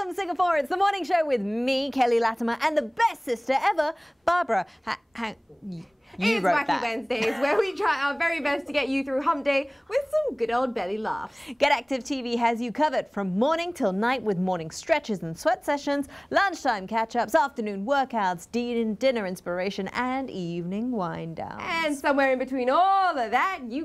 Welcome, Singapore. It's the morning show with me, Kelly Latimer, and the best sister ever, Barbara. Ha- ha- you it's Wacky that. Wednesdays, where we try our very best to get you through hump day with some good old belly laughs. Get Active TV has you covered from morning till night with morning stretches and sweat sessions, lunchtime catch ups, afternoon workouts, din- dinner inspiration, and evening wind down. And somewhere in between all of that, you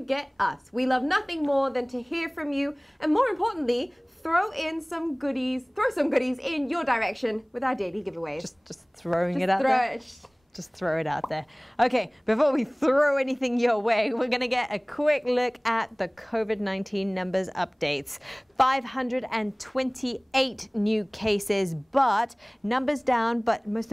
get us. We love nothing more than to hear from you, and more importantly, throw in some goodies, throw some goodies in your direction with our daily giveaways. Just, just throwing Just it out throw there. it. Just throw it out there. Okay, before we throw anything your way, we're going to get a quick look at the COVID 19 numbers updates. 528 new cases, but numbers down. But most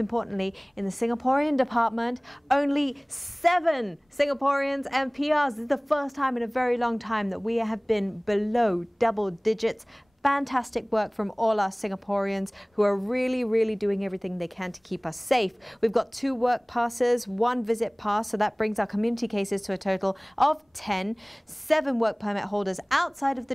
importantly, in the Singaporean department, only seven Singaporeans and PRs. This is the first time in a very long time that we have been below double digits fantastic work from all our Singaporeans who are really, really doing everything they can to keep us safe. We've got two work passes, one visit pass, so that brings our community cases to a total of 10, seven work permit holders outside of the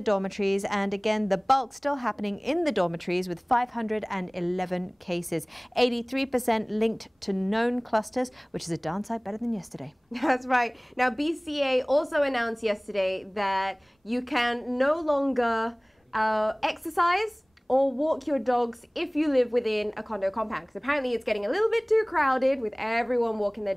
dormitories, and again, the bulk still happening in the dormitories with 511 cases. 83% linked to known clusters, which is a sight better than yesterday. That's right. Now, BCA also announced yesterday that you can no longer uh, exercise or walk your dogs if you live within a condo compound because apparently it's getting a little bit too crowded with everyone walking their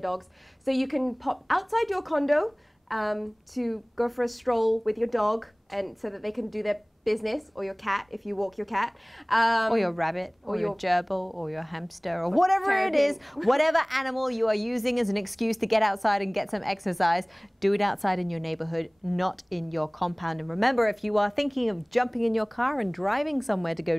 dogs. So you can pop outside your condo um, to go for a stroll with your dog and so that they can do their business or your cat if you walk your cat um, or your rabbit, or, or your, your- gerbil, or your hamster, or whatever it is, whatever animal you are using as an excuse to get outside and get some exercise, do it outside in your neighborhood, not in your compound. And remember, if you are thinking of jumping in your car and driving somewhere to go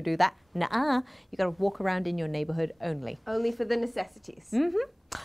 do that, nah, you got to walk around in your neighborhood only. only for the necessities.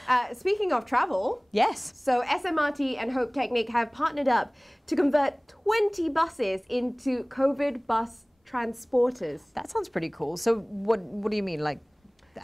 Uh, speaking of travel, Yes. So SMRT and Hope Technik have partnered up to convert 20 buses into COVID bus transporters. That sounds pretty cool. So what what do you mean? Like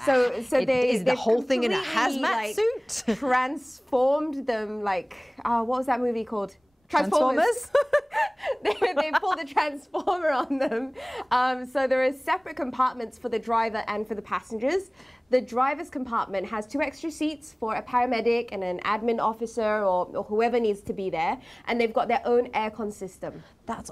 So, so it- they is the whole thing in a hazmat like, suit? transformed them like uh, what was that movie called? Transformers? they, they pulled a transformer on them. Um, so there are separate compartments for the driver and for the passengers. The driver's compartment has two extra seats for a paramedic and an admin officer or, or whoever needs to be there, and they've got their own aircon system. That's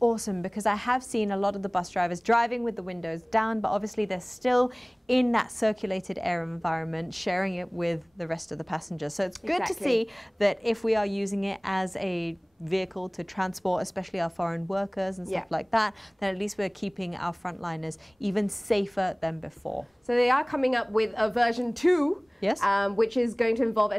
awesome because I have seen a lot of the bus drivers driving with the windows down, but obviously they're still in that circulated air environment, sharing it with the rest of the passengers. So it's good to see that if we are using it as a vehicle to transport, especially our foreign workers and stuff Yeah. like that, then at least we're keeping our frontliners even safer than before. So they are coming up with a version two, Yes. um, which is going to involve a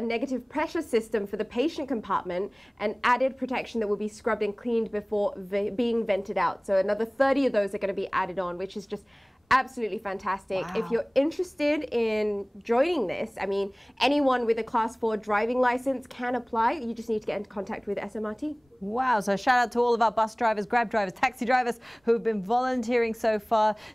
negative pressure system for the patient compartment and added protection that will be scrubbed and cleaned before being vented out. So another 30 of those are going to be added on, which is just absolutely fantastic. Wow. If you're interested in joining this, I mean, anyone with a class 4 driving license can apply. You just need to get in contact with SMRT. Wow, so shout out to all of our bus drivers, grab drivers, taxi drivers who have been volunteering so far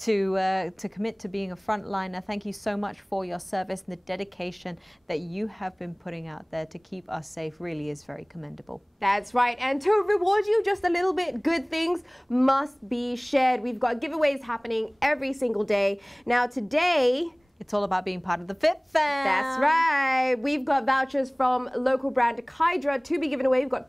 to, uh, to commit to being a frontliner. Thank you so much for your service and the dedication that you have been putting out there to keep us safe really is very commendable. That's right. And to reward you just a little bit, good things must be shared. We've got giveaways happening every single day. Now, today, It's all about being part of the Fit Fam. that's right. We've got vouchers from local brand Kydra to be given away. We've got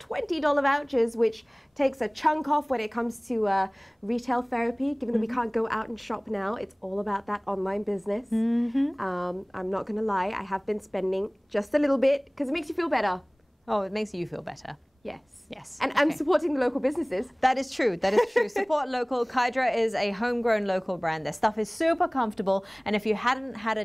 $20 vouchers, which takes a chunk off when it comes to uh, retail therapy. Given that we can't go out and shop now, it's all about that online business. Um, I'm not going to lie, I have been spending just a little bit because it makes you feel better. Oh, it makes you feel better. Yes. Yes, And I'm supporting the local businesses. That is true. That is true. Support local. Kydra is a homegrown local brand. Their stuff is super comfortable. And if you hadn't had a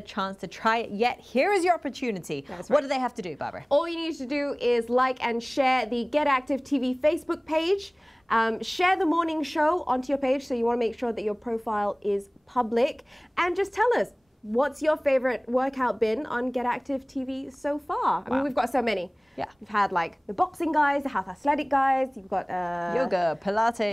chance to try it yet, here is your opportunity. That's What do they have to do, Barbara? All you need to do is like and share the Get Active TV Facebook page. Um, share the morning show onto your page so you want to make sure that your profile is public. And just tell us what's your favorite workout bin on Get Active TV so far? I mean, we've got so many. Yeah. We've had like the boxing guys, the health athletic guys, you've got uh, Yoga, Pilates,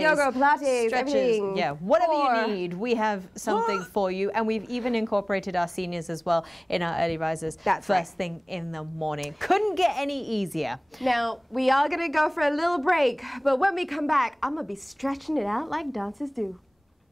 yoga, Pilates, stretches. everything. Yeah, whatever Core. you need, we have something for you. And we've even incorporated our seniors as well in our early risers That's first right. thing in the morning. Couldn't get any easier. Now, we are going to go for a little break, but when we come back, I'm going to be stretching it out like dancers do.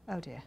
Oh dear.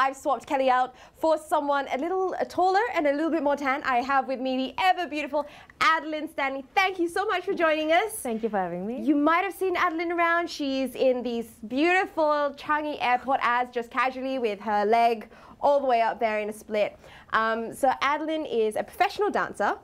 I've swapped Kelly out for someone a little taller and a little bit more tan. I have with me the ever beautiful Adeline Stanley. Thank you so much for joining us. Thank you for having me. You might have seen Adeline around. She's in these beautiful Changi Airport ads just casually with her leg all the way up there in a split. Um, so Adeline is a professional dancer.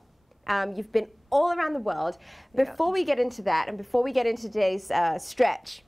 Um, you've been all around the world. Before we get into that and before we get into today's uh, stretch,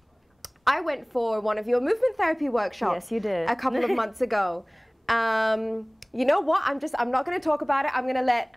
I went for one of your movement therapy workshops. Yes, you did. A couple of months ago. Um, you know what? I'm just, I'm not going to talk about it. I'm going to let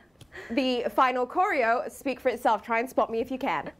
the final choreo speak for itself. Try and spot me if you can.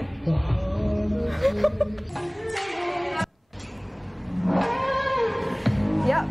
yep.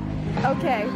Okay.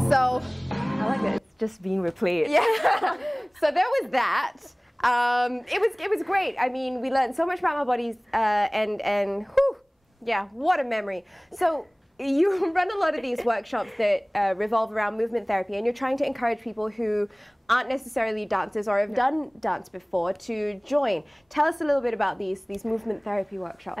So, I like that it's just being replayed. yeah. so there was that. Um, it was it was great. I mean, we learned so much about our bodies, uh, and and whew, yeah, what a memory. So you run a lot of these workshops that uh, revolve around movement therapy, and you're trying to encourage people who aren't necessarily dancers or have done dance before to join. Tell us a little bit about these these movement therapy workshops.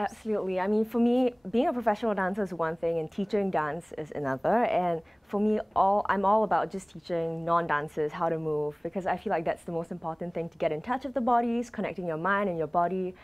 Absolutely. I mean, for me, being a professional dancer is one thing, and teaching dance is another. And for me, all I'm all about just teaching non-dancers how to move because I feel like that's the most important thing to get in touch with the bodies, connecting your mind and your body.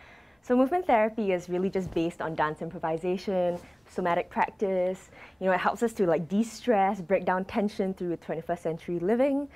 So movement therapy is really just based on dance improvisation, somatic practice. You know, it helps us to like de-stress, break down tension through 21st century living.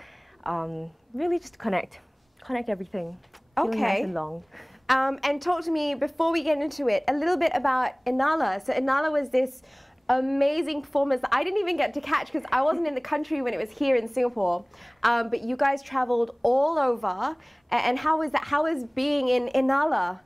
Um, really just connect, connect everything. Okay. Nice and long. Um, and talk to me before we get into it a little bit about Inala. So Inala was this amazing performance that I didn't even get to catch because I wasn't in the country when it was here in Singapore. Um, but you guys traveled all over. And how was that? How was being in Inala?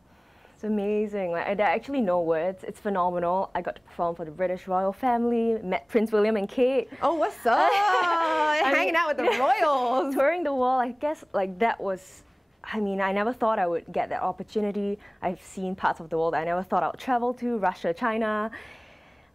It's amazing. Like, there are actually no words. It's phenomenal. I got to perform for the British royal family, met Prince William and Kate. Oh, what's up? Hanging mean- out with the royals. Touring the world, I guess like that was I mean, I never thought I would get that opportunity. I've seen parts of the world I never thought I would travel to, Russia, China.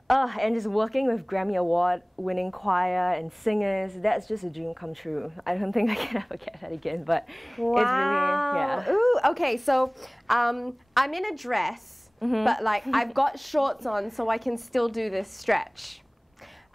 Uh, and just working with Grammy Award winning choir and singers, that's just a dream come true. I don't think I can ever get that again, but it's really, yeah. Ooh, okay, so um, I'm in a dress, Mm-hmm. but like I've got shorts on, so I can still do this stretch.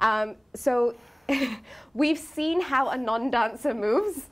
Um, so we've seen how a non-dancer moves,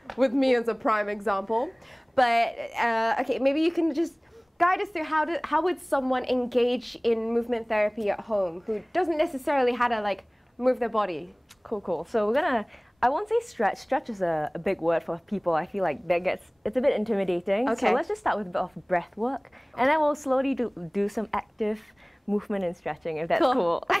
with me as a prime example. But uh, okay, maybe you can just guide us through how do, how would someone engage in movement therapy at home who doesn't necessarily how to like move their body. Cool, cool. So we're gonna, I won't say stretch. Stretch is a, a big word for people. I feel like that gets, it's a bit intimidating. Okay. So let's just start with a bit of breath work. And then we'll slowly do, do some active movement and stretching if that's cool. I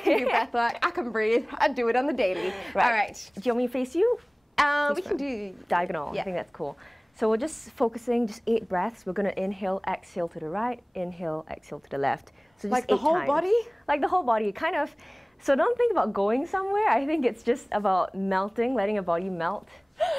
can do breath work. I can breathe. I do it on the daily. Right. All right. Do you want me to face you? Uh, we can do. Diagonal. Yeah. I think that's cool. So we're just focusing, just eight breaths. We're gonna inhale, exhale to the right, inhale, exhale to the left. So just Like the whole times. body? Like the whole body, kind of. So don't think about going somewhere. I think it's just about melting, letting your body melt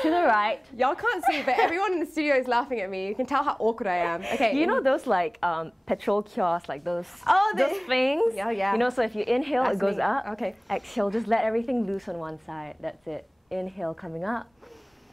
to the right. Y'all can't see, but everyone in the studio is laughing at me. You can tell how awkward I am. Okay. You know those like um, petrol kiosks, like those Oh, the- those things. Yeah, yeah. You know, so if you inhale, That's it goes me. up. Okay. Exhale, just let everything loose on one side. That's it. Inhale, coming up.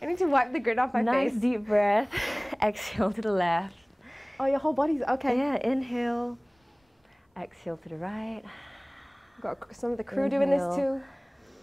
I need to wipe the grit off my nice face. deep breath. Exhale to the left. Oh, your whole body's okay. Yeah, inhale. Exhale to the right. Got some of the crew doing this too.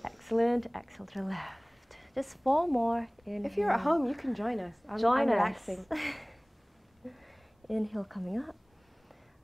Excellent. Exhale to the left. Just four more. Inhale. If you're at home, you can join us. I'm, join I'm us. relaxing. Inhale, coming up.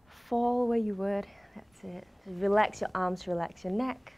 Fall where you would. That's it. Just relax your arms, relax your neck.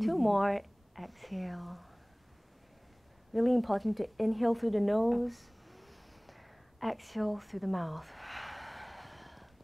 2 Mm-hmm. more. Exhale. Really important to inhale through the nose. Exhale through the mouth.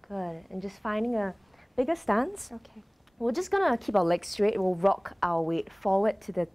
Good. And just finding a bigger stance. Okay. We're just gonna keep our legs straight. We'll rock our weight forward to the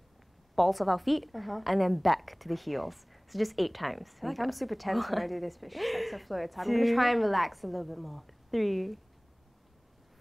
balls of our feet Uh-huh. and then back to the heels. So just eight times. I like I'm super tense when I do this, but she's like so fluid. So I'm gonna try and relax a little bit more. Three,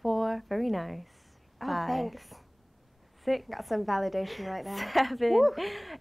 four, very nice. Oh, Five, thanks. Got some validation right there. seven, Woo.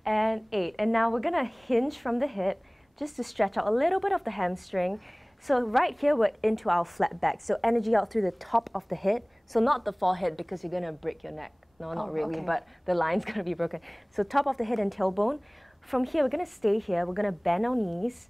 and eight. And now we're gonna hinge from the hip just to stretch out a little bit of the hamstring. So right here we're into our flat back. So energy out through the top of the head. So not the forehead because you're gonna break your neck. No, not Oh, really, okay. but the line's gonna be broken. So top of the head and tailbone. From here we're gonna stay here. We're gonna bend our knees,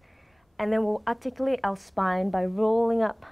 and then we'll articulate our spine by rolling up.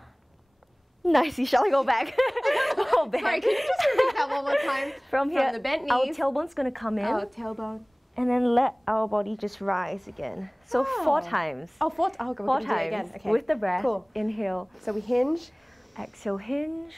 Nicely. Shall I go back? go back. Sorry, can you just repeat that one more time? From here, the bent our tailbone's gonna come in, Oh, tailbone. and then let our body just rise again. So ah. four Oh. times. Oh, four. Oh, we're four gonna do it times again. Okay. with the breath. Cool. Inhale, So we hinge. exhale, hinge,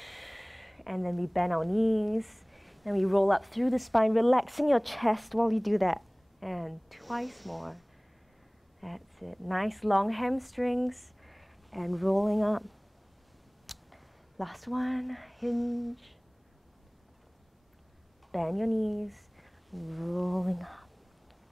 and then we bend our knees, and we roll up through the spine, relaxing your chest while you do that, and twice more. That's it. Nice long hamstrings, and rolling up. Last one, hinge. Bend your knees, rolling up.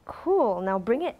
Cool. Now bring it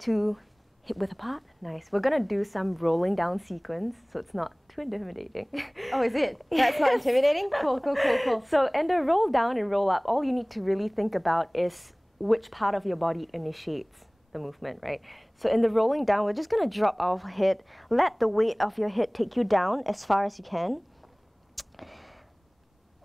to hip width apart. Nice. We're gonna do some rolling down sequence, so it's not too intimidating. Oh, is it? That's not intimidating? Cool, cool, cool, cool. so, in the roll down and roll up, all you need to really think about is which part of your body initiates the movement, right? So, in the rolling down, we're just gonna drop our head, let the weight of your head take you down as far as you can.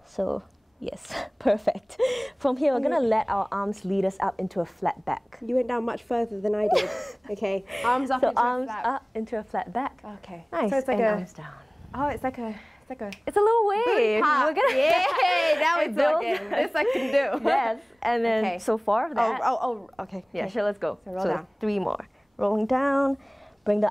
So, yes, perfect. From here, we're gonna let our arms lead us up into a flat back. You went down much further than I did. okay. Arms up So, into a flat. arms up into a flat back. Okay. Nice. So it's like and a. arms down. Oh, it's like a. It's like a. It's a little wave. We're gonna Yay! Now it's working. This I can do. yes, and then Okay. so far Oh, that. oh, oh. Okay. Yeah, okay. sure. Let's go. So roll down. three more. Rolling down. Bring the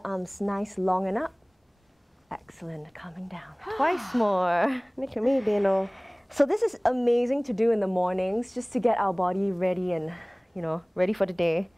arms nice, long and up. Excellent. Coming down. Twice more. Look at me all. So this is amazing to do in the mornings, just to get our body ready and you know ready for the day.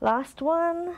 Last one.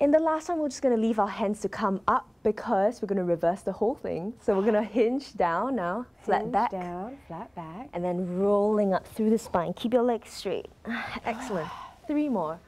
In the last one, we're just gonna leave our hands to come up because we're gonna reverse the whole thing. So we're gonna hinge down now, flat back. down, flat back. and then rolling up through the spine. Keep your legs straight. Excellent. Three more.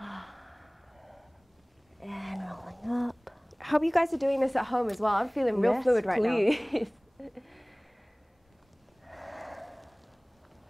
And rolling up. Hope you guys are doing this at home as well. I'm feeling real Yes, fluid right now. please.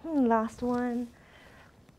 Hmm, Last one.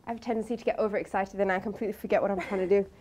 I have a tendency to get overexcited and I completely forget what I'm trying to do.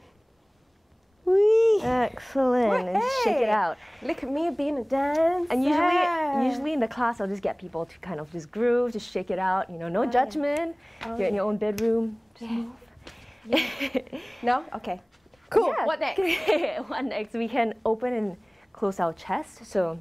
Whee! Excellent. And shake it out. Look at me being a dancer. And usually, usually in the class, I'll just get people to kind of just groove, just shake it out. You know, no oh, judgment. Oh, You're in your own bedroom. Just Yeah. move. No? Okay. Cool. Yeah. What next? what next? We can open and close our chest. So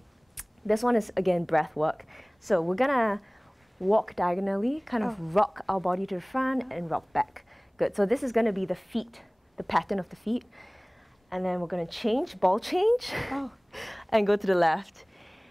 this one is again breath work. So we're gonna walk diagonally, kind of Oh. rock our body to the front and rock back. Good. So this is gonna be the feet, the pattern of the feet. And then we're gonna change, ball change, Oh. and go to the left.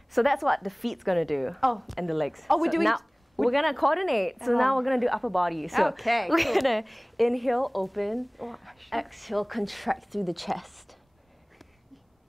So that's what the feet's gonna do. Oh. And the legs. Oh, we're So doing- Now, we're gonna coordinate. So now Oh. we're gonna do upper body. So Okay, we're cool. gonna inhale, open, Oh, exhale, contract through the chest.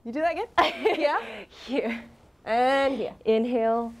You do that again? yeah. Here. And here. Inhale,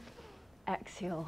exhale.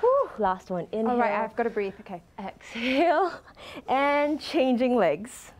Whew, Last one. Inhale, All right, I've got to breathe. Okay. exhale, and changing legs.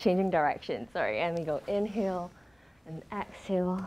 Changing direction. Sorry. And we go inhale and exhale,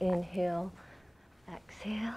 inhale, exhale.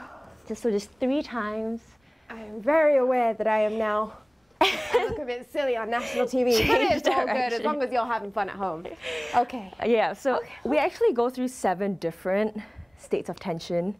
Just so just three times. I am very aware that I am now. I look a bit silly on national TV, but Change it's all good as long as you're having fun at home. Okay. Yeah, so we actually go through seven different states of tension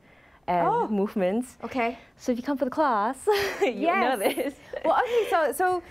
and Oh. movements. Okay. So if you come for the class, you know this. Well, okay, so so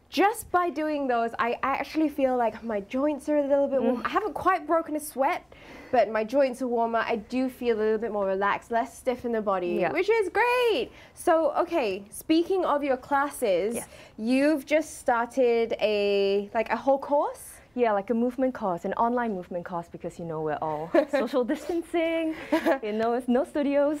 just by doing those, I, actually feel like my joints are a little bit warm. Mm. I haven't quite broken a sweat, but my joints are warmer. I do feel a little bit more relaxed, less stiff in the body, Yeah. which is great. So, okay, speaking of your classes, Yes. you've just started a like a whole course. Yeah, like a movement course, an online movement course because you know we're all social distancing. you know, it's no studios.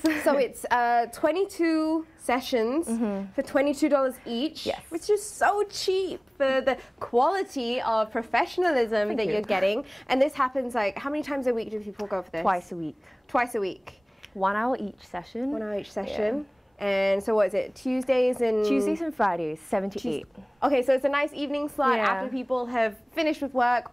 So it's uh, 22 sessions for $22 each, Yes. which is so cheap for the quality of professionalism Thank that you. are getting. And this happens like, how many times a week do people go for this? Twice a week, Twice a week. one hour each session. One hour each session. And so what is it? Tuesdays and Tuesdays and Fridays, seven to eight. Okay, so it's a nice evening slot Yeah. after people have finished with work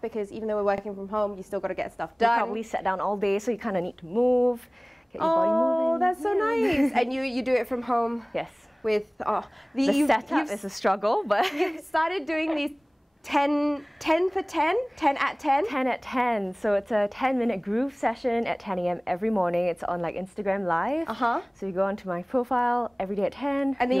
because even though we're working from home, you still got to get stuff You done. probably sat down all day, so you kind of need to move, get your body oh, that's so Yeah. nice. and you you do it from home. Yes. with uh, the you've- setup is a struggle, but You've started doing these 10, 10 for 10, 10 at 10. 10 at 10. So it's a 10 minute groove session at 10 a.m. every morning. It's on like Instagram Live. Uh-huh. So you go onto my profile every day at 10. And then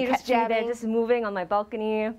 you're just catch me there just moving on my balcony,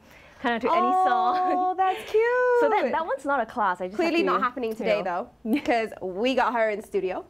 kind of to any song. Oh, that's cute. So that, that one's not a class. I just Clearly to, not happening you today know. though, because we got her in studio.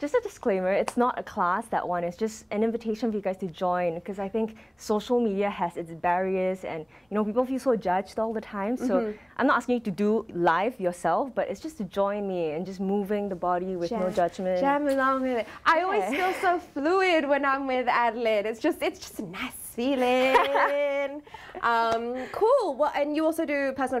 Just a disclaimer, it's not a class, that one. It's just an invitation for you guys to join because I think social media has its barriers and, you know, people feel so judged all the time. So Mm-hmm. I'm not asking you to do live yourself, but it's just to join me and just moving the body with no judgment. Jam along with it. I always feel so fluid when I'm with Adeline. It's just it's just nice feeling. um, cool. Well, and you also do personal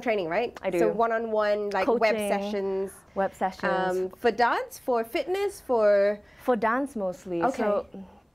training, right? I do. So one-on-one, like web sessions. Web sessions. Um, for dance, for fitness, for For dance mostly. Okay. So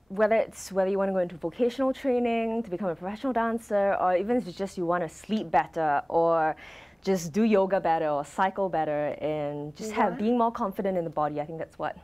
whether it's whether you want to go into vocational training to become a professional dancer, or even if it's just you want to sleep better, or just do yoga better, or cycle better, and just have being more confident in the body. I think that's what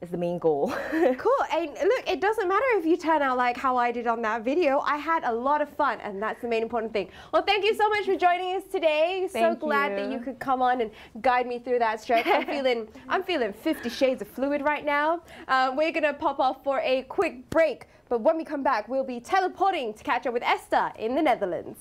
is the main goal. Cool. And look, it doesn't matter if you turn out like how I did on that video. I had a lot of fun, and that's the main important thing. Well, thank you so much for joining us today. Thank so glad that you. you could come on and guide me through that stretch. I'm feeling, I'm feeling 50 shades of fluid right now. Uh, we're gonna pop off for a quick break, but when we come back, we'll be teleporting to catch up with Esther in the Netherlands.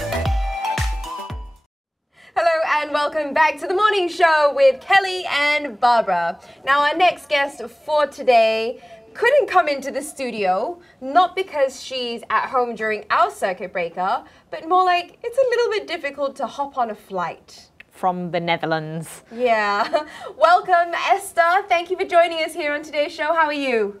Show with Kelly and Barbara. Now, our next guest for today couldn't come into the studio, not because she's at home during our circuit breaker, but more like it's a little bit difficult to hop on a flight. From the Netherlands. Yeah. Welcome, Esther. Thank you for joining us here on today's show. How are you?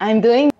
I'm doing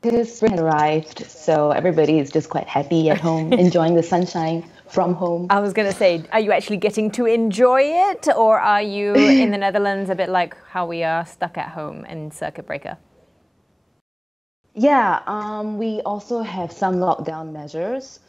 because spring has arrived, so everybody is just quite happy at home, enjoying the sunshine from home. I was going to say, are you actually getting to enjoy it, or are you in the Netherlands a bit like how we are stuck at home in circuit breaker? Yeah, um, we also have some lockdown measures.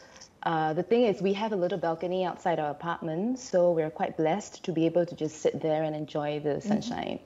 Uh, the thing is, we have a little balcony outside our apartment, so we're quite blessed to be able to just sit there and enjoy the sunshine.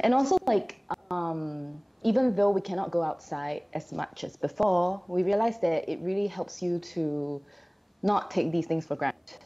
And also, like, um, even though we cannot go outside as much as before, we realize that it really helps you to not take these things for granted.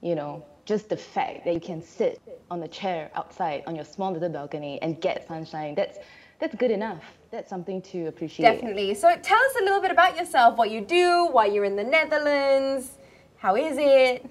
You know, just the fact that you can sit on a chair outside on your small little balcony and get sunshine, that's that's good enough. That's something to appreciate. Definitely. So tell us a little bit about yourself, what you do, why you're in the Netherlands, how is it?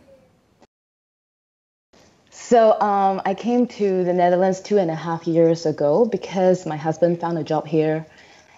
So um, I came to the Netherlands two and a half years ago because my husband found a job here,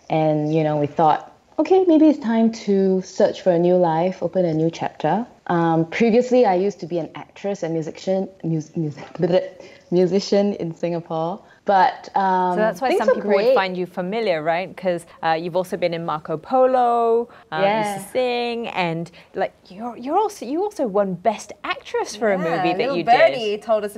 and you know we thought, okay, maybe it's time to search for a new life, open a new chapter. Um, previously, I used to be an actress and musician, mus- music, musician in Singapore. But um, So that's why some were people would find you familiar, right? Because uh, you've also been in Marco Polo, um, Yeah. used to sing, and like you're you're also you also won Best Actress for a movie that little you Birdie did. told us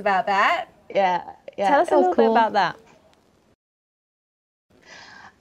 about that. Yeah, yeah. Tell us a was little bit about that.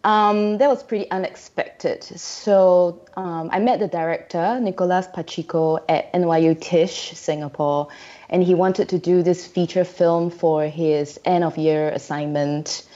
Um, that was pretty unexpected. So um, I met the director, Nicolas Pacheco, at NYU Tisch, Singapore, and he wanted to do this feature film for his end of year assignment.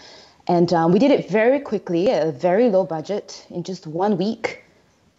And um, we did it very quickly at a very low budget in just one week.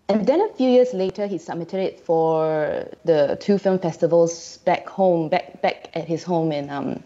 And then a few years later, he submitted it for the two film festivals back home, back back at his home in um,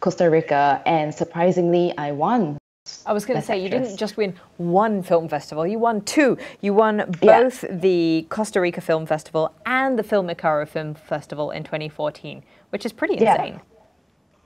Costa Rica. And surprisingly, I won. I was going to say you didn't just win one film festival; you won two. You won Yeah. both the Costa Rica Film Festival and the Film Icaro Film Festival in 2014, which is pretty Yeah. insane.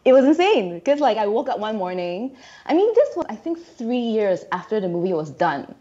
it was insane because like I woke up one morning. I mean, this was I think three years after the movie was done,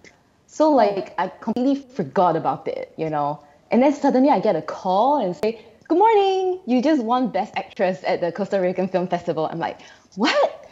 so like I completely forgot about it, you know. And then suddenly I get a call and say, "Good morning, you just won Best Actress at the Costa Rican Film Festival." I'm like, "What?"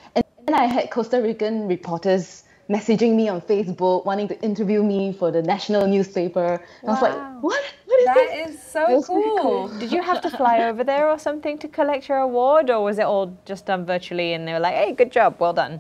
And then I had Costa Rican reporters messaging me on Facebook wanting to interview me for the national newspaper. And I was like, "What? What is That this?" is It so pretty cool. Did you have to fly over there or something to collect your award, or was it all just done virtually and they were like, "Hey, good job, well done"?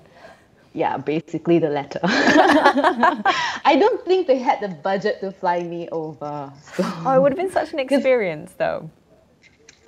Yeah, basically the latter. I don't think they had the budget to fly me over. So. Oh, it would have been such an experience, though.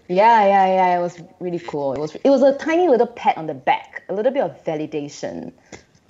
Yeah, yeah, yeah. It was really cool. It was it was a tiny little pat on the back, a little bit of validation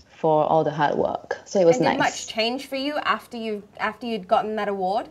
for all the hard work. So it was And did nice. much change for you after you after you'd gotten that award?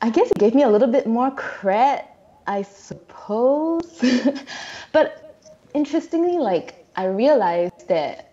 I guess it gave me a little bit more cred, I suppose. but interestingly, like I realized that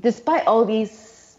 despite all these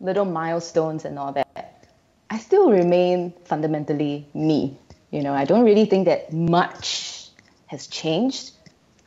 little milestones and all that, I still remain fundamentally me. You know, I don't really think that much has changed.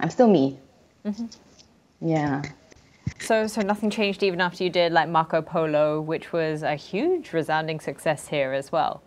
I'm still me. Mm-hmm. Yeah. So, so nothing changed even after you did like Marco Polo, which was a huge, resounding success here as well.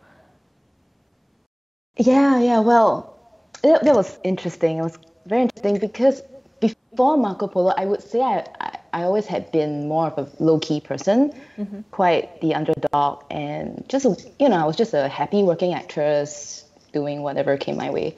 Yeah, yeah. Well, it, that was interesting. It was very interesting because before Marco Polo, I would say I, I, I always had been more of a low key person, mm-hmm. quite the underdog, and just you know I was just a happy working actress doing whatever came my way.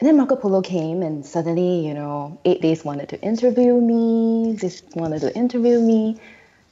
And then Marco Polo came, and suddenly you know Eight Days wanted to interview me. This wanted to interview me,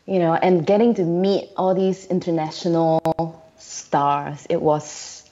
you know, and getting to meet all these international stars. It was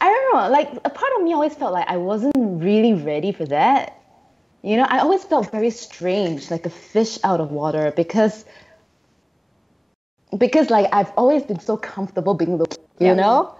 I don't know, like a part of me always felt like I wasn't really ready for that. You know, I always felt very strange, like a fish out of water because because like I've always been so comfortable being low, you Yeah. know?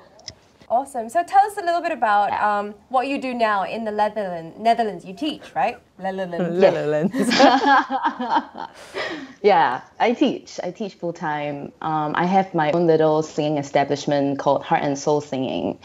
Awesome. So tell us a little bit about um, what you do now in the Netherlands. Netherlands, you teach, right? Netherlands. Yeah, I teach. I teach full time. Um, I have my own little singing establishment called Heart and Soul Singing.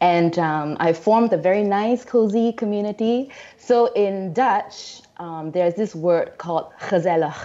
And um, I formed a very nice, cozy community. So in Dutch, um, there's this word called gezellig,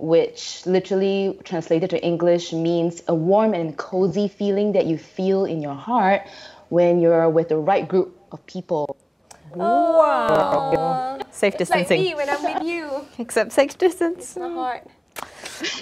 which literally translated to English means a warm and cozy feeling that you feel in your heart when you're with the right group of people. Wow. Safe It's like distancing, me when I'm with you. except safe distance. My heart.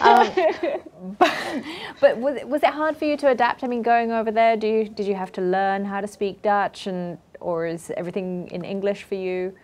Um, but was it, was it hard for you to adapt? I mean, going over there, do you, did you have to learn how to speak Dutch, and or is everything in English for you?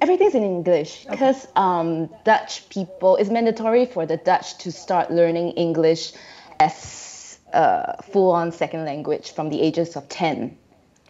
Everything's in English because um, Dutch people, it's mandatory for the Dutch to start learning English as a full on second language from the ages of 10.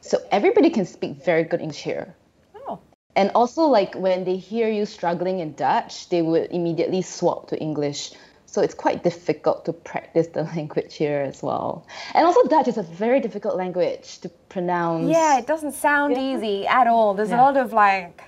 So everybody can speak very good English here. Oh. And also, like when they hear you struggling in Dutch, they would immediately swap to English So it's quite difficult to practice the language here as well. And also Dutch is a very difficult language to pronounce. Yeah, it doesn't sound easy at all. There's a lot of like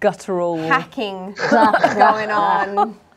Guttural. hacking going on.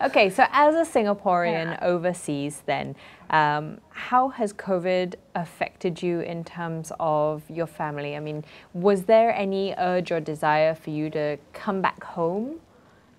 Okay, so as a Singaporean overseas, then, um, how has COVID affected you in terms of your family? I mean, was there any urge or desire for you to come back home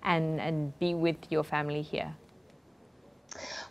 and, and be with your family here?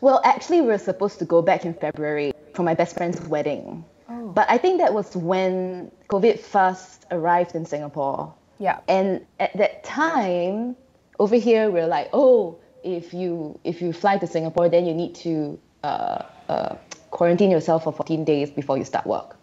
Well, actually, we were supposed to go back in February for my best friend's wedding. But I think that was when COVID first arrived in Singapore. Yeah. And at that time, over here, we're like, oh, if you if you fly to Singapore, then you need to uh, uh, quarantine yourself for 14 days before you start work.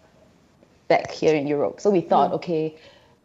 Back here in Europe, so we thought, okay,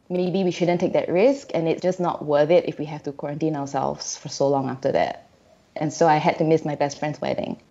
maybe we shouldn't take that risk, and it's just not worth it if we have to quarantine ourselves for so long after that. And so I had to miss my best friend's wedding.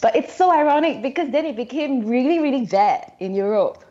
But it's so ironic because then it became really, really bad in Europe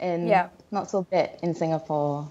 and Yeah. not so bad in Singapore.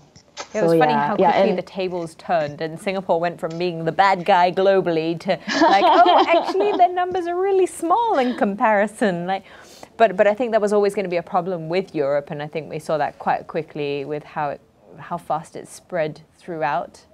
It was So, funny yeah, how quickly and- the tables turned, and Singapore went from being the bad guy globally to like, oh, actually, their numbers are really small in comparison. Like, but but I think that was always going to be a problem with Europe, and I think we saw that quite quickly with how it, how fast it spread throughout,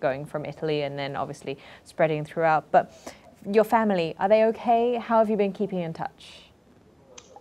going from Italy and then obviously spreading throughout. But your family, are they okay? How have you been keeping in touch?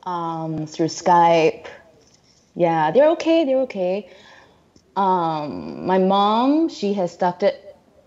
um, through Skype. Yeah, they're okay. They're okay. Um, my mom, she has started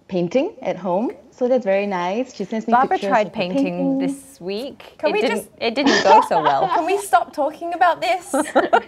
painting at home, so that's very nice. She sends me Barbara pictures tried of her painting this week. Can it we didn't, just- It didn't go so well. Can we stop talking about this?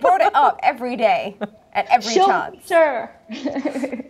Brought it up every day at every Sure, chance. sure.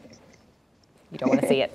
You don't want to see it.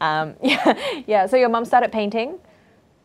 Um, yeah, yeah. So your mom started painting.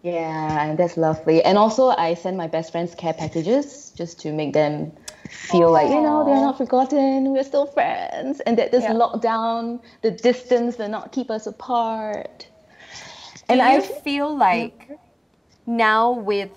Yeah, and that's lovely. And also, I send my best friends care packages just to make them feel like you know they're not oh. forgotten. We're still friends, and that this Yeah. lockdown, the distance, will not keep us apart. And I feel like now with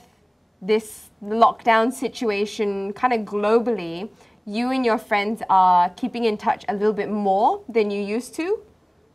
this lockdown situation kind of globally, you and your friends are keeping in touch a little bit more than you used to?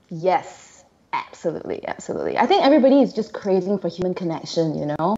Yes, absolutely, absolutely. I think everybody is just craving for human connection, you know?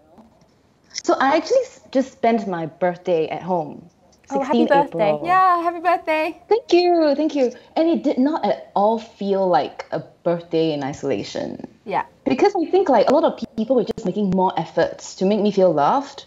So I actually just spent my birthday at home. Oh, happy 16 birthday. April. Yeah, happy birthday. Thank you, thank you. And it did not at all feel like a birthday in isolation. Yeah. Because I think like a lot of people were just making more efforts to make me feel loved.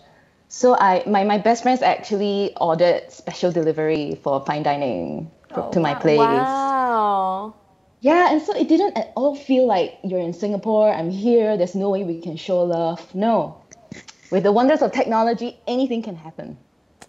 So I my, my best friends actually ordered special delivery for fine dining for, oh, to my place. Wow. Yeah, and so it didn't at all feel like you're in Singapore, I'm here, there's no way we can show love. No. With the wonders of technology, anything can happen.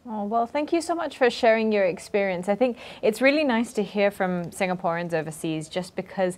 Oh, well, thank you so much for sharing your experience. I think it's really nice to hear from Singaporeans overseas just because,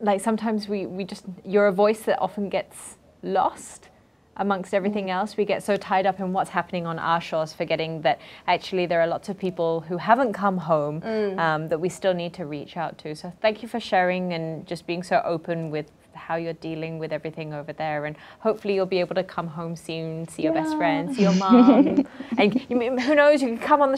like, sometimes we, we just, you're a voice that often gets lost amongst everything else. We get so tied up in what's happening on our shores, forgetting that actually there are lots of people who haven't come home um, that we still need to reach out to. So thank you for sharing and just being so open with how you're dealing with everything over there. And hopefully you'll be able to come home soon, see your best friend, see your mom. and you, who knows, you can come on the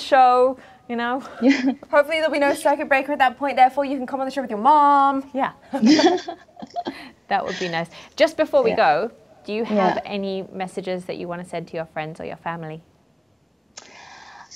show, you know? Hopefully there'll be no circuit breaker at that point. Therefore, you can come on the show with your mom. Yeah. that would be nice. Just before we Yeah. go, do you have Yeah. any messages that you want to send to your friends or your family?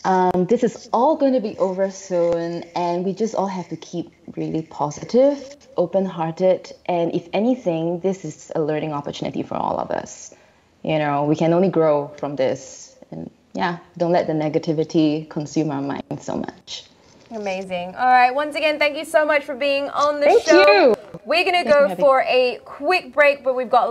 Um, this is all going to be over soon, and we just all have to keep really positive, open hearted, and if anything, this is a learning opportunity for all of us. You know, we can only grow from this, and yeah, don't let the negativity consume our minds so much. Amazing. All right. Once again, thank you so much for being on the Thank show. you. We're going to go for a quick break, but we've got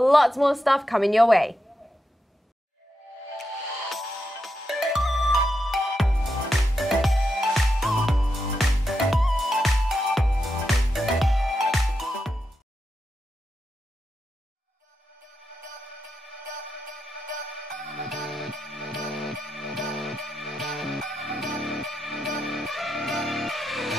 lots more stuff coming your way.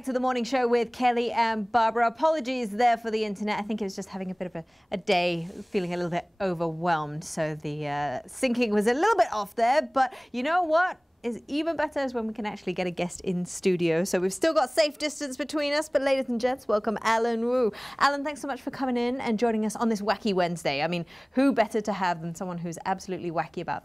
Back to the morning show with Kelly and Barbara. Apologies there for the internet. I think it was just having a bit of a, a day, feeling a little bit overwhelmed. So the uh, syncing was a little bit off there. But you know what? Is even better is when we can actually get a guest in studio. So we've still got safe distance between us. But ladies and gents, welcome Alan Wu. Alan, thanks so much for coming in and joining us on this wacky Wednesday. I mean, who better to have than someone who's absolutely wacky about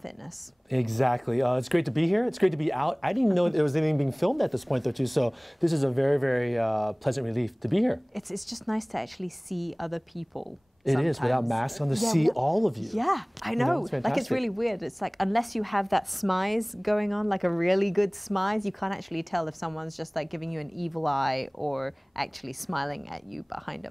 fitness? Exactly. Uh, it's great to be here. It's great to be out. I didn't know there was anything being filmed at this point, though, too. So this is a very, very uh, pleasant relief to be here. It's, it's just nice to actually see other people. It is without masks on to Yeah, see all of you. Yeah, I You know, know. it's like it's really weird. It's like unless you have that smize going on, like a really good smize, you can't actually tell if someone's just like giving you an evil eye or actually smiling at you behind a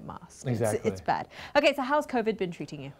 mask. It's- Exactly. It's, bad. Okay, so how's COVID been treating you?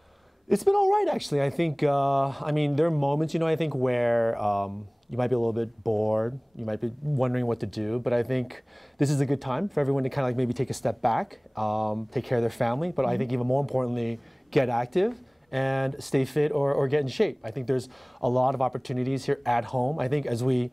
It's been all right, actually. I think, uh, I mean, there are moments, you know, I think where um, you might be a little bit bored, you might be wondering what to do, but I think this is a good time for everyone to kind of like maybe take a step back, um, take care of their family, but I think even more importantly, get active and stay fit or, or get in shape. I think there's a lot of opportunities here at home. I think as we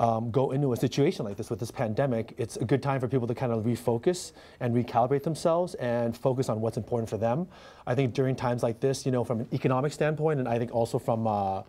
um, go into a situation like this with this pandemic, it's a good time for people to kind of refocus and recalibrate themselves and focus on what's important for them. I think during times like this, you know, from an economic standpoint, and I think also from uh,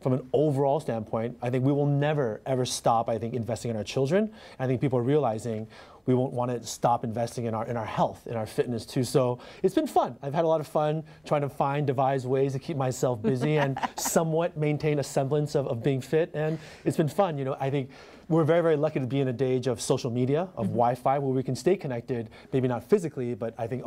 from an overall standpoint, I think we will never ever stop. I think investing in our children. I think people are realizing we won't want to stop investing in our in our health, in our fitness too. So it's been fun. I've had a lot of fun trying to find, devise ways to keep myself busy and somewhat maintain a semblance of, of being fit. And it's been fun. You know, I think we're very, very lucky to be in a day age of social media, of mm-hmm. Wi-Fi, where we can stay connected, maybe not physically, but I think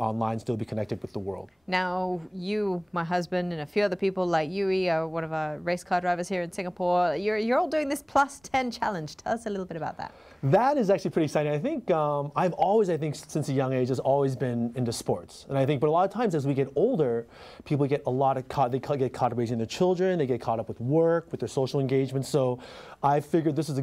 online still be connected with the world. Now, you, my husband, and a few other people like Yui, are one of our race car drivers here in Singapore. You're, you're all doing this plus 10 challenge. Tell us a little bit about that. That is actually pretty exciting. I think um, I've always, I think, since a young age, has always been into sports, and I think, but a lot of times as we get older, people get a lot of caught. They get caught up raising their children. They get caught up with work, with their social engagement. So, I figured this is a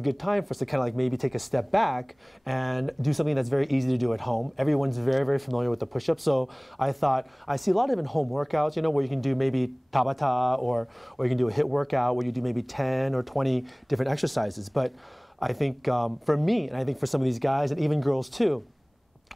good time for us to kind of like maybe take a step back and do something that's very easy to do at home. Everyone's very, very familiar with the push-up. So I thought I see a lot of even home workouts, you know, where you can do maybe Tabata or or you can do a HIIT workout where you do maybe 10 or 20 different exercises. But I think um, for me, and I think for some of these guys and even girls too,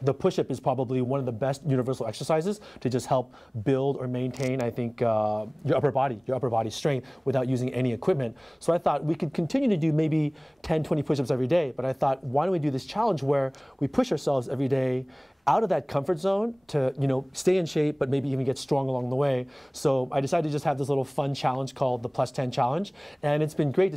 the push-up is probably one of the best universal exercises to just help build or maintain, I think, uh, your upper body, your upper body strength without using any equipment. So I thought we could continue to do maybe 10, 20 push-ups every day, but I thought, why don't we do this challenge where we push ourselves every day out of that comfort zone to you know stay in shape but maybe even get strong along the way. So i decided to just have this little fun challenge called the plus 10 challenge. And it's been great to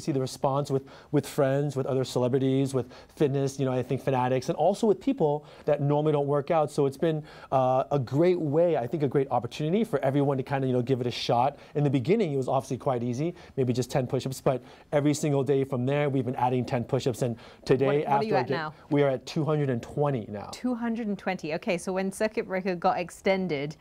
see the response with with friends with other celebrities with fitness you know i think fanatics and also with people that normally don't work out. So it's been uh, a great way i think a great opportunity for everyone to kind of you know give it a shot. In the beginning it was obviously quite easy maybe just 10 push-ups but every single day from there we've been adding 10 push-ups. And today What- what are after you I at get- now? we are at 220 now. 220. Okay, so when Circuit Breaker got extended,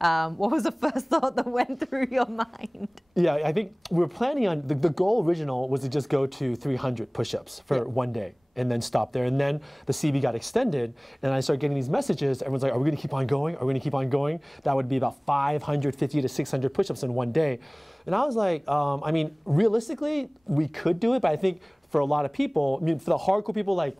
um, what was the first thought that went through your mind? Yeah, I think we're planning on the, the goal original was to just go to 300 push-ups for one day and then stop there. And then the CB got extended, and I started getting these messages. Everyone's like, "Are we going to keep on going? Are we going to keep on going?" That would be about 550 to 600 push-ups in one day. And I was like, um, I mean, realistically, we could do it, but I think for a lot of people, I mean, for the hardcore people like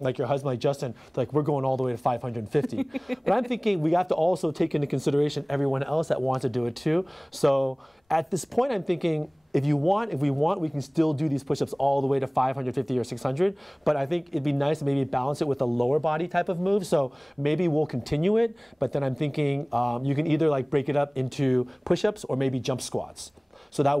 like your husband, like Justin, like we're going all the way to 550. but I'm thinking we have to also take into consideration everyone else that wants to do it too. So at this point, I'm thinking if you want, if we want, we can still do these push-ups all the way to 550 or 600. But I think it'd be nice to maybe balance it with a lower body type of move. So maybe we'll continue it. But then I'm thinking um, you can either like break it up into push-ups or maybe jump squats. So that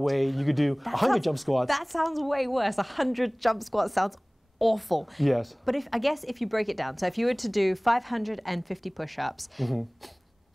way you could do 100 sounds- jump squats. That sounds way worse. 100 jump squats sounds awful. Yes. But if I guess if you break it down, so if you were to do 550 push-ups, Mm-hmm.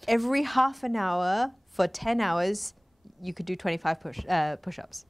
every half an hour for 10 hours, you could do 25 push uh, push-ups.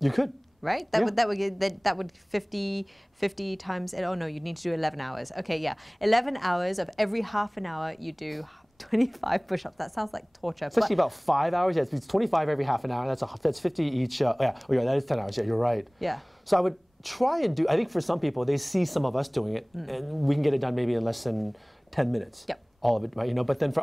You could. Right? That Yeah. would that would get- that, that would 50 50 times oh no, you need to do 11 hours. Okay, yeah. 11 hours of every half an hour you do 25 push-ups. That sounds like torture. Actually about five hours. Yeah, it's- it's 25 every half an hour. That's a, that's 50 each. Uh, yeah, oh yeah, that is 10 hours. Yeah, you're right. Yeah. So I would try and do. I think for some people, they see some of us doing it, and we can get it done maybe in less than 10 minutes. Yep. All of it, right? You know. But then for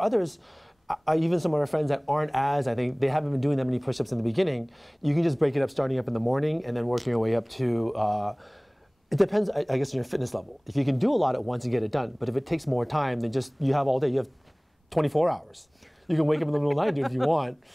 others. I- even some of our friends that aren't as, I think they haven't been doing that many push-ups in the beginning. You can just break it up, starting up in the morning, and then working your way up to uh, It depends, I, I guess, on your fitness level. If you can do a lot at once and get it done, but if it takes more time, then just you have all day. You have 24 hours. You can wake up in the middle of the night and do it if you want.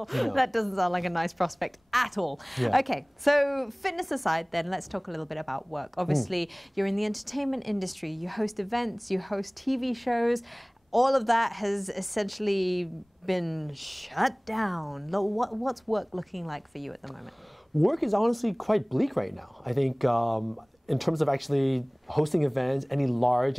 Oh, You know. that doesn't sound like a nice prospect at all. Yeah. Okay, so fitness aside, then let's talk a little bit about work. Hmm. Obviously, you're in the entertainment industry, you host events, you host TV shows. All of that has essentially been shut down. What, what's work looking like for you at the moment? Work is honestly quite bleak right now. I think um, in terms of actually hosting events, any large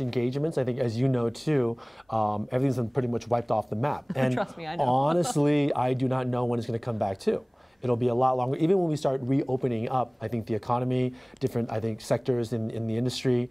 engagements, I think as you know too, um, everything's been pretty much wiped off the map. And Trust me, I know. honestly, I do not know when it's going to come back to. It'll be a lot longer. Even when we start reopening up, I think the economy, different, I think sectors in, in the industry,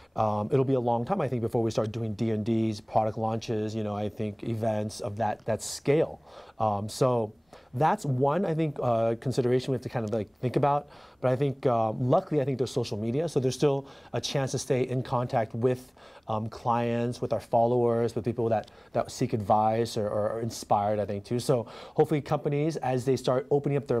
um, it'll be a long time, I think, before we start doing D and D's, product launches. You know, I think events of that that scale. Um, so that's one, I think, uh, consideration we have to kind of like think about. But I think, um, luckily, I think there's social media, so there's still a chance to stay in contact with um, clients, with our followers, with people that, that seek advice or, or are inspired, I think, too. So hopefully companies, as they start opening up their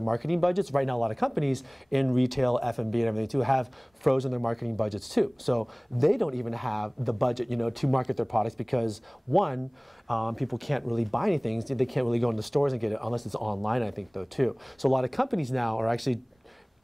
marketing budgets, right now a lot of companies in retail, F&B and everything too, have frozen their marketing budgets too. So they don't even have the budget, you know, to market their products because one, um, people can't really buy anything. They can't really go into stores and get it unless it's online, I think, though, too. So a lot of companies now are actually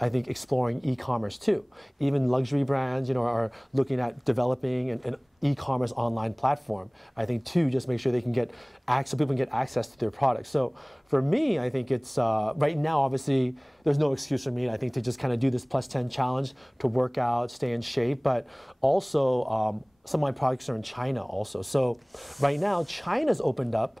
I think exploring e-commerce too. Even luxury brands, you know, are looking at developing an, an e-commerce online platform. I think too, just make sure they can get access, people can get access to their products. So for me, I think it's uh, right now. Obviously, there's no excuse for me. I think to just kind of do this plus 10 challenge to work out, stay in shape, but also. Um, some of my products are in China also. So right now, China's opened up.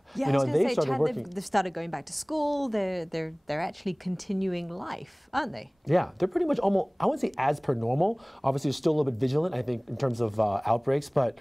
Yeah, you know, I was going they to say, started Chad, working. they've, they've started going back to school. They're they're they're actually continuing life, aren't they? Yeah, they're pretty much almost, I wouldn't say as per normal. Obviously, you're still a little bit vigilant, I think, in terms of uh, outbreaks, but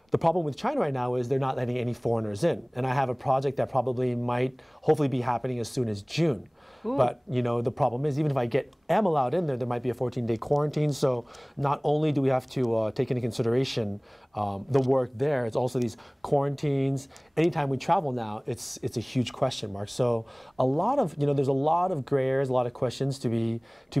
the problem with China right now is they're not letting any foreigners in. And I have a project that probably might hopefully be happening as soon as June. But you know the problem is even if I get am allowed in there, there might be a 14-day quarantine. So not only do we have to uh, take into consideration um, the work there, it's also these quarantines. Anytime we travel now, it's it's a huge question mark. So a lot of you know there's a lot of gray areas, a lot of questions to be to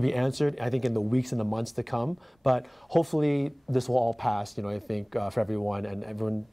be answered. I think in the weeks and the months to come. But hopefully this will all pass. You know I think uh, for everyone and everyone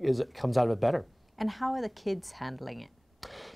is comes out of it better. And how are the kids handling it?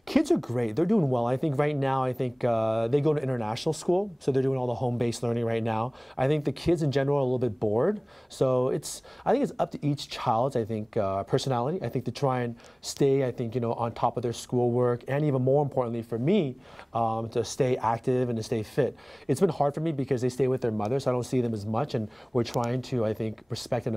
Kids are great. They're doing well. I think right now, I think uh, they go to international school, so they're doing all the home-based learning right now. I think the kids in general are a little bit bored, so it's. I think it's up to each child's. I think uh, personality. I think to try and stay. I think you know on top of their schoolwork, and even more importantly for me, um, to stay active and to stay fit. It's been hard for me because they stay with their mother, so I don't see them as much, and we're trying to, I think, respect and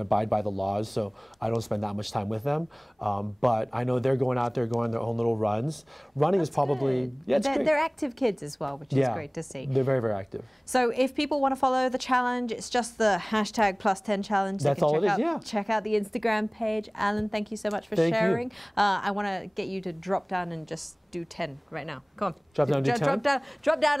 abide by the laws. So I don't spend that much time with them. Um, but I know they're going out there, going their own little runs. Running is probably yeah, they're, they're active kids as well, which is yeah, great to see. They're very very active. So if people want to follow the challenge, it's just the hashtag plus 10 challenge. That's all check it is, out, yeah. Check out the Instagram page. Alan, thank you so much for Thank you. sharing. Uh, I want to get you to drop down and just do 10 right now. Come on. Drop down and do Dro- 10? Drop down, drop down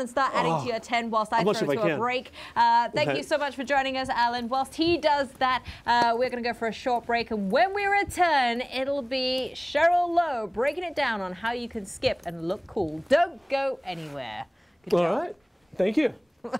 and start adding to your 10 whilst I throw to a break. Uh, thank Okay. you so much for joining us, Alan. Whilst he does that, uh, we're going to go for a short break. And when we return, it'll be Cheryl Lowe breaking it down on how you can skip and look cool. Don't go anywhere. Good All job. right. Thank you.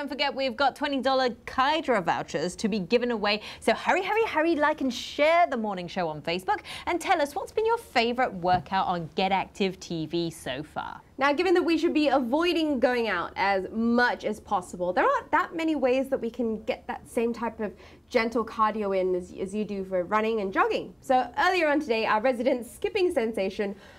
Don't forget, we've got $20 Kydra vouchers to be given away. So hurry, hurry, hurry, like and share the morning show on Facebook and tell us what's been your favorite workout on Get Active TV so far. Now, given that we should be avoiding going out as much as possible, there aren't that many ways that we can get that same type of gentle cardio in as, as you do for running and jogging. So earlier on today, our resident skipping sensation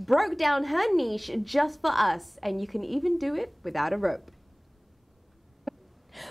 broke down her niche just for us, and you can even do it without a rope.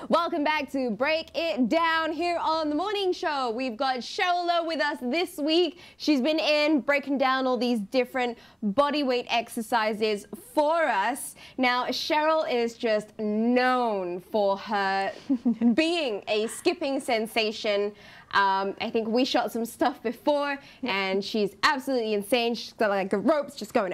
Welcome back to Break It Down here on the morning show. We've got Cheryl with us this week. She's been in breaking down all these different body weight exercises for us. Now, Cheryl is just known for her being a skipping sensation. Um, I think we shot some stuff before, and she's absolutely insane. She's got like the ropes just going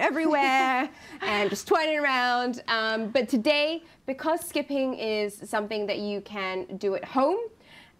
everywhere and just twirling around. Um, but today, because skipping is something that you can do at home,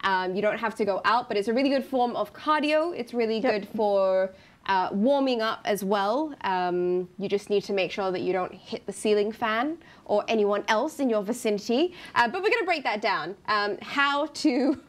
um, you don't have to go out, but it's a really good form of cardio. It's really good for uh, warming up as well. Um, you just need to make sure that you don't hit the ceiling fan or anyone else in your vicinity. Uh, but we're going to break that down. Um, how to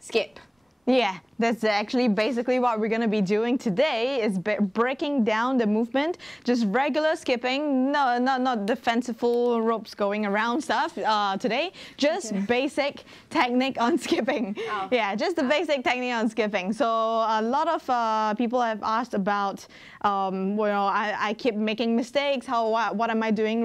skip. Yeah, that's actually basically what we're going to be doing today is breaking down the movement, just regular skipping, no, not not the fanciful ropes going around stuff uh, today, just basic technique on skipping. Oh. Yeah, just the basic technique on skipping. So a lot of uh, people have asked about, um, well, I, I keep making mistakes. How what, what am I doing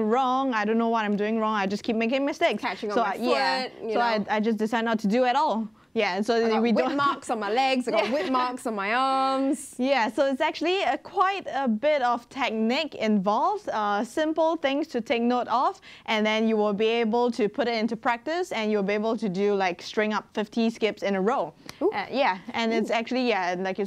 wrong? I don't know what I'm doing wrong. I just keep making mistakes. Catching on so my I- yeah, foot, you so I, know. I just decide not to do it all. Yeah, so I got we whip marks on my legs. I got whip marks on my arms. Yeah, so it's actually a, quite a bit of technique involved, uh, simple things to take note of, and then you will be able to put it into practice and you'll be able to do like string up 50 skips in a row. Uh, yeah, and it's actually, yeah, like you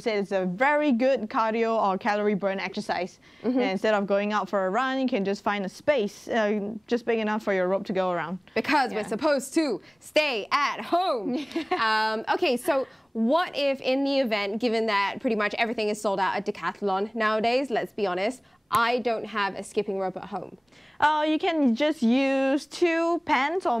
said, it's a very good cardio or calorie burn exercise. And instead of going out for a run, you can just find a space uh, just big enough for your rope to go around. because we're supposed to stay at home. um, okay, so what if in the event, given that pretty much everything is sold out at Decathlon nowadays, let's be honest, I don't have a skipping rope at home. Uh, you can just use two pens or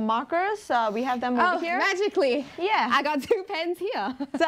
markers. Uh, we have them over Oh, here. magically. Yeah. I got two pens here. so,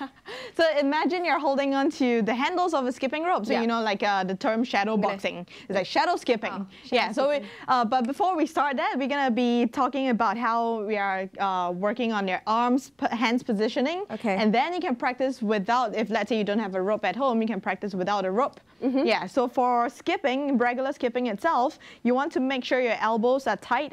so imagine you're holding on to the handles of a skipping rope. So Yeah. you know, like uh, the term shadow boxing. It's like shadow skipping. Oh, yeah. So, we, uh, but before we start that, we're gonna be talking about how we are uh, working on your arms, p- hands positioning. Okay. And then you can practice without. If let's say you don't have a rope at home, you can practice without a rope. Mm-hmm. Yeah. So for skipping, regular skipping itself, you want to make sure your elbows are tight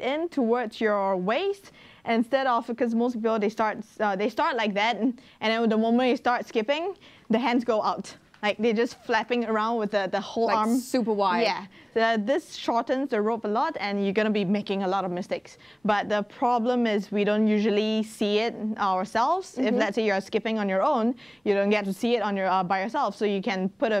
in towards your waist instead of because most people they start uh, they start like that and, and then the moment you start skipping the hands go out like they're just flapping around with the, the whole Like arm super wide. yeah so this shortens the rope a lot and you're going to be making a lot of mistakes but the problem is we don't usually see it ourselves if Mm-hmm. let's say you're skipping on your own you don't get to see it on your uh, by yourself so you can put a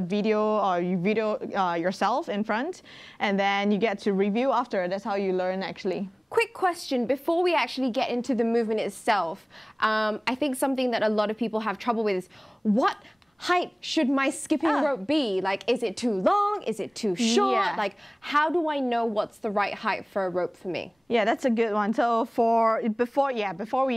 video or you video uh, yourself in front and then you get to review after that's how you learn actually Quick question before we actually get into the movement itself. Um, I think something that a lot of people have trouble with is what height should my skipping Ah. rope be? Like, is it too long? Is it too short? Yeah. Like, how do I know what's the right height for a rope for me? Yeah, that's a good one. So for before, yeah, before we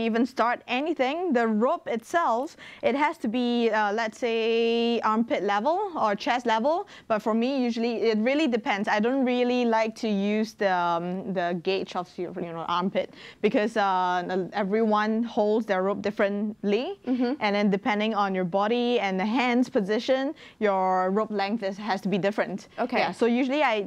even start anything, the rope itself, it has to be, uh, let's say, armpit level or chest level. But for me, usually it really depends. I don't really like to use the um, the gauge of your, you know armpit because uh, everyone holds their rope differently, and then depending on your body and the hands position, your rope length is, has to be different. Okay. Yeah, so usually I,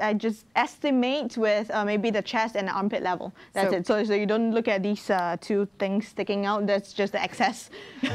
I just estimate with uh, maybe the chest and the armpit level. That's So- it. So, so you don't look at these uh, two things sticking out. That's just the excess.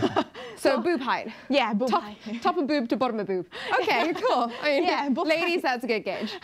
So, boob height. yeah, boob Top, height. top of boob to bottom of boob. Okay, cool. I mean, Yeah, ladies, that's a good gauge.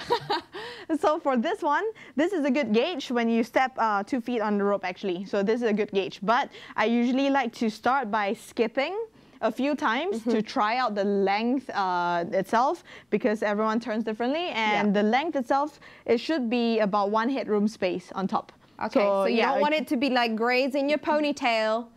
so for this one, this is a good gauge when you step uh, two feet on the rope actually. So this is a good gauge. But I usually like to start by skipping a few times Mm-hmm. to try out the length uh, itself because everyone turns differently and Yeah. the length itself it should be about one headroom space on top. Okay, so, you yeah, don't want it to be like grades in your ponytail.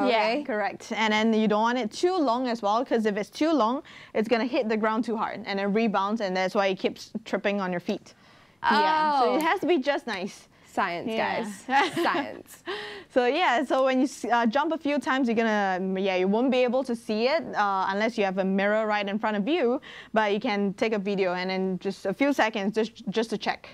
Okay. Yeah, correct. And then you don't want it too long as well, because if it's too long, it's gonna hit the ground too hard and it rebounds, and that's why it keeps tripping on your feet. Yeah, so Oh. it has to be just nice. Science, Yeah. guys. Science. So yeah, so when you uh, jump a few times, you're gonna yeah you won't be able to see it uh, unless you have a mirror right in front of you. But you can take a video and then just a few seconds just just to check.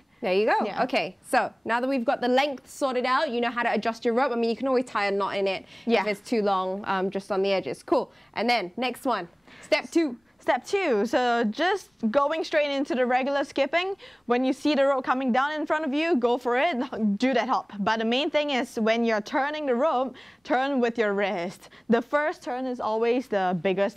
There you go. Yeah. Okay, so now that we've got the length sorted out, you know how to adjust your rope. I mean, you can always tie a knot in it if it's too long, um, just on the edges. Cool. And then next one, step two. Step two, so just going straight into the regular skipping. When you see the rope coming down in front of you, go for it, do that hop. But the main thing is when you're turning the rope, turn with your wrist. The first turn is always the biggest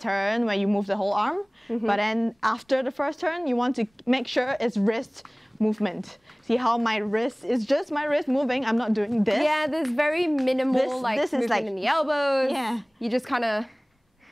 turn when you move the whole arm. Mm-hmm. But then after the first turn, you want to make sure it's wrist movement. See how my wrist is just my wrist moving. I'm not doing this. Yeah, there's very minimal This- like this is movement like- in the elbows. Yeah. You just kind of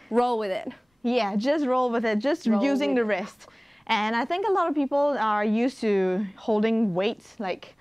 roll with it. Yeah, just roll with it, just Roll using the wrist. And I think a lot of people are used to holding weights like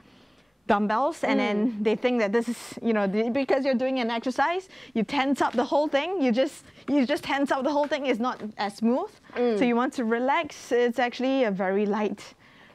dumbbells and Mm. then they think that this is, you know, because you're doing an exercise, you tense up the whole thing. You just you just tense up the whole thing is not as smooth. Mm. So you want to relax. It's actually a very light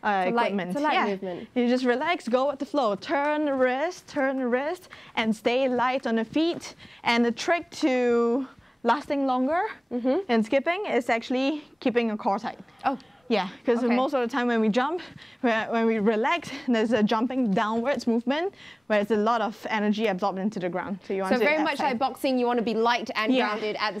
uh, light- equipment. it's a light yeah. movement. You just relax, go with the flow. Turn the wrist, turn the wrist, and stay light on the feet. And the trick to lasting longer Mm-hmm. in skipping is actually keeping your core tight. Oh, Yeah, because Okay. most of the time when we jump, when we relax, there's a jumping downwards movement where there's a lot of energy absorbed into the ground. So you want so to very much like boxing, you want to be light and Yeah. grounded at the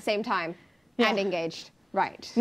same time Yeah. and engaged. Right.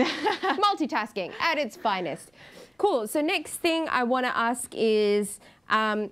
Multitasking at its finest. Cool. So next thing I want to ask is um,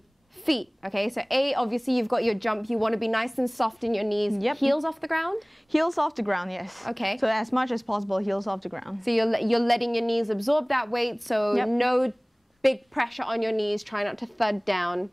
feet. Okay. So A, obviously you've got your jump. You want to be nice and soft in your knees. Yep. Heels off the ground. Heels off the ground, yes. Okay. So as much as possible, heels off the ground. So you're you're letting your knees absorb that weight. So Yep. no big pressure on your knees. Try not to thud down.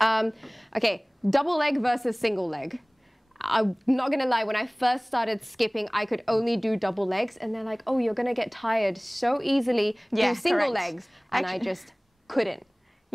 Um, okay, double leg versus single leg. I'm not gonna lie, when I first started skipping, I could only do double legs, and they're like, "Oh, you're gonna get tired so easily Yeah, doing single correct. legs," and I just couldn't.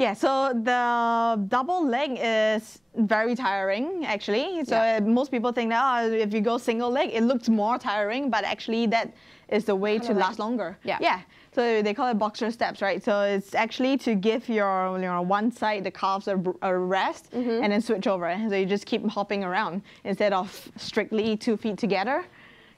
Yeah, so the double leg is very tiring actually. So Yeah. most people think that oh, if you go single leg, it looks more tiring, but actually that is the way to like- last longer. Yeah. Yeah. So they call it boxer steps, right? So it's actually to give your you know one side the calves a, a rest Mm-hmm. and then switch over. So you just keep hopping around instead of strictly two feet together.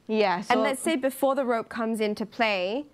Yeah. So and let's say before the rope comes into play,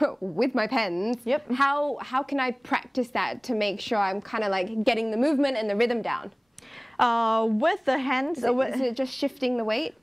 with my pens, Yep. how how can I practice that to make sure I'm kind of like getting the movement and the rhythm down? uh, with the hands, Is it, with- is it just shifting the weight?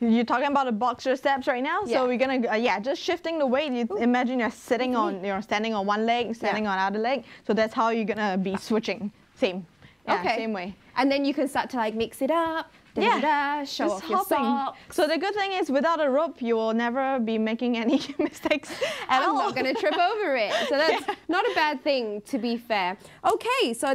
You're talking about the boxer steps right now. Yeah. So we're gonna, uh, yeah, just shifting the weight. You imagine you're sitting on, you're standing on one leg, standing on other leg. So that's how you're gonna be switching. Same. Yeah, okay. Same way. And then you can start to like mix it up. Da, Yeah. da, show Just off your socks. So the good thing is, without a rope, you will never be making any mistakes at I'm all. not going to trip over it. So that's not a bad thing, to be fair. Okay, so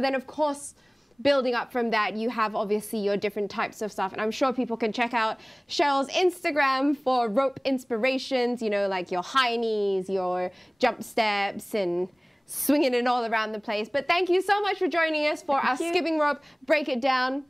then of course, building up from that, you have obviously your different types of stuff. And I'm sure people can check out Cheryl's Instagram for rope inspirations, you know, like your high knees, your jump steps, and swinging it all around the place. But thank you so much for joining us for our you. skipping rope break it down.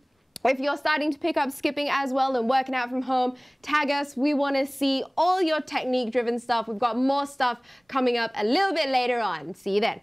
If you're starting to pick up skipping as well and working out from home, tag us. We want to see all your technique driven stuff. We've got more stuff coming up a little bit later on. See you then.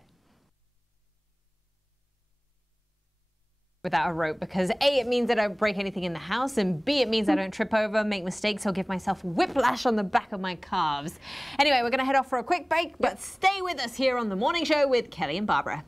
Without a rope because A, it means I don't break anything in the house, and B, it means I don't trip over, make mistakes, or give myself whiplash on the back of my calves. Anyway, we're going to head off for a quick break, but stay with us here on The Morning Show with Kelly and Barbara.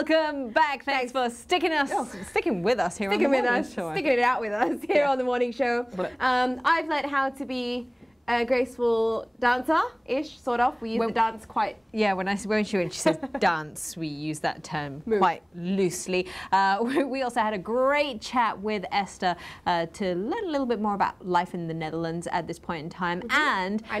Welcome back. Thanks, for sticking us, sticking with us here Sticking on the with morning us, show. sticking it out with us here Yeah. on the morning show. Um, I've learned how to be a graceful dancer-ish, sort of. We use Well- the dance quite. Yeah, when I when she when she says dance, we use that term Move. quite loosely. Uh, we- we also had a great chat with Esther uh, to learn a little bit more about life in the Netherlands at this point in time, and I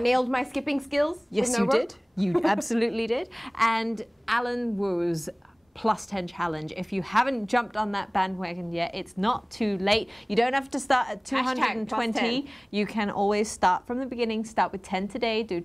nailed my skipping skills. Yes, no you rope. did. You absolutely did. And Alan Wu's plus 10 challenge. If you haven't jumped on that bandwagon yet, it's not too late. You don't have to start at plus 220. You can always start from the beginning, start with 10 today, do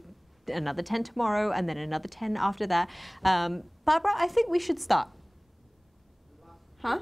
another 10 tomorrow, and then another 10 after that. Um, Barbara, I think we should start. Huh?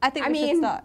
I think I we should mean- start.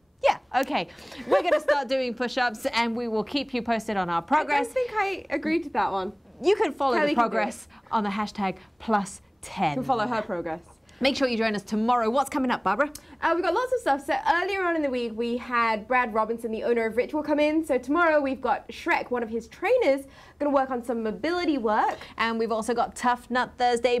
Yeah, okay. We're going to start doing push ups and we will keep you posted on our I progress. don't think I agreed to that one. You can follow Kelly the progress on the hashtag plus 10. To follow her progress. Make sure you join us tomorrow. What's coming up, Barbara? Uh, we've got lots of stuff. So earlier on in the week, we had Brad Robinson, the owner of Ritual, come in. So tomorrow we've got Shrek, one of his trainers, going to work on some mobility work. And we've also got Tough Nut Thursday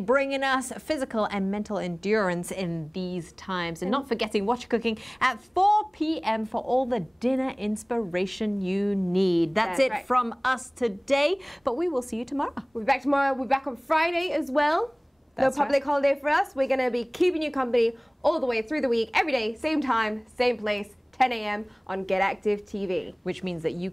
bringing us physical and mental endurance in these times. And not forgetting Watch Cooking at 4 p.m. for all the dinner inspiration you need. That's, That's it right. from us today, but we will see you tomorrow. We'll be back tomorrow. We'll be back on Friday as well. That's no public holiday for us. We're going to be keeping you company all the way through the week, every day, same time, same place, 10 a.m. on Get Active TV. Which means that you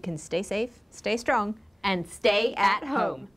can stay safe, stay strong, and stay at home.